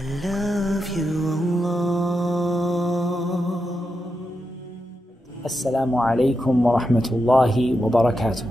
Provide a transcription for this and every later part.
I love you, Allah. Assalamu alaikum wa rahmatullahi wa barakatuh.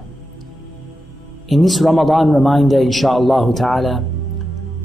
In this Ramadan reminder, insha'Allah ta'ala,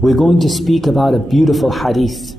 we're going to speak about a beautiful hadith.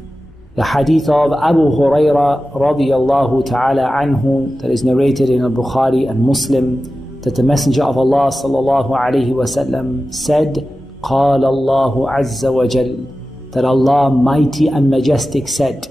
The hadith of Abu Huraira radiyallahu ta'ala anhu that is narrated in Al-Bukhari and Muslim that the Messenger of Allah sallallahu alayhi wasallam said, قال الله عز وجل that Allah mighty and majestic said,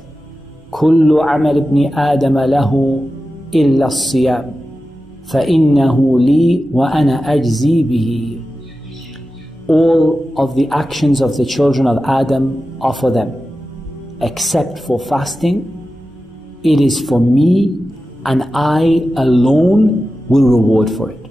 كل عمل ابن آدم له إلا الصيام فإنه لي وأنا أجزي به All of the actions of the children of Adam are for them except for fasting it is for me and I alone will reward for it.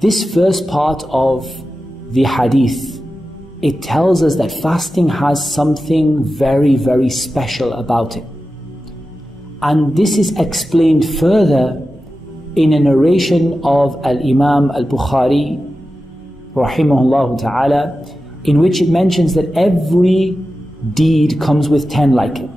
This first part of the hadith it tells us that fasting has something very very special about it. And this is explained further in a narration of Al-Imam Al-Bukhari rahimahullah ta'ala in which it mentions that every deed comes with 10 like it.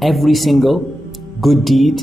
Every single good deed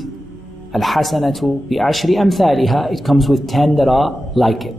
Al-Hasanatu bi ashri amthaliha it comes with 10 that are like it.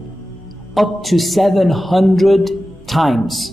Up to 700 times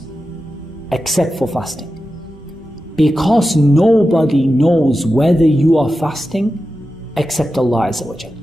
except for fasting. Because nobody knows whether you are fasting except Allah Azza.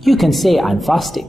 You can say, I'm fasting,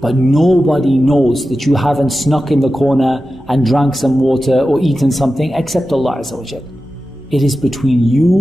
but nobody knows that you haven't snuck in the corner and drank some water or eaten something except Allah Azza. It is between you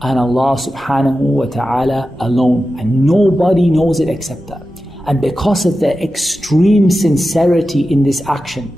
and Allah subhanahu wa ta'ala alone, and nobody knows it except that. And because of the extreme sincerity in this action,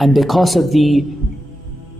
and because of the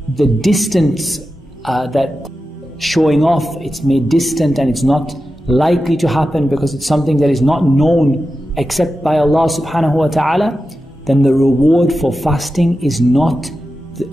the distance uh, that showing off it's made distant and it's not likely to happen because it's something that is not known except by Allah subhanahu wa ta'ala then the reward for fasting is not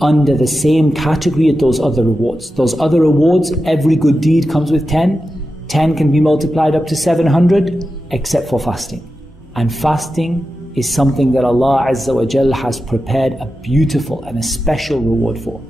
under the same category as those other rewards. Those other rewards every good deed comes with 10 10 can be multiplied up to 700 except for fasting. And fasting is something that Allah Azza wa Jal has prepared a beautiful and a special reward for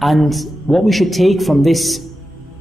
and what we should take from this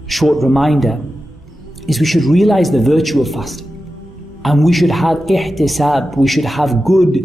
short reminder is we should realize the virtue of fasting. And we should have ihtisab, we should have good,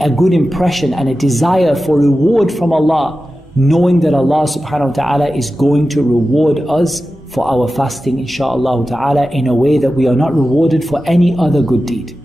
a good impression and a desire for reward from Allah, knowing that Allah subhanahu wa ta'ala is going to reward us for our fasting, inshaAllah ta'ala, in a way that we are not rewarded for any other good deed.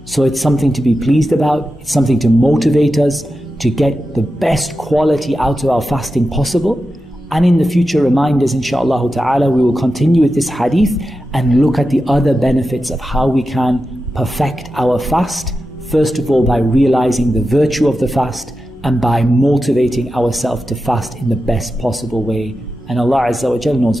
So it's something to be pleased about, it's something to motivate us, to get the best quality out of our fasting possible. And in the future reminders, inshaAllah ta'ala, we will continue with this hadith and look at the other benefits of how we can perfect our fast. First of all, by realizing the virtue of the fast and by motivating ourselves to fast in the best possible way. And Allah Azza wa Jal knows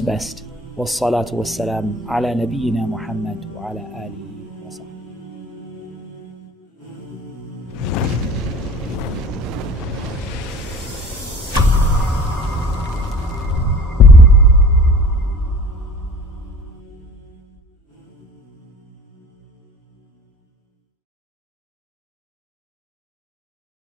best. والصلاة والسلام على نبينا محمد وعلى آله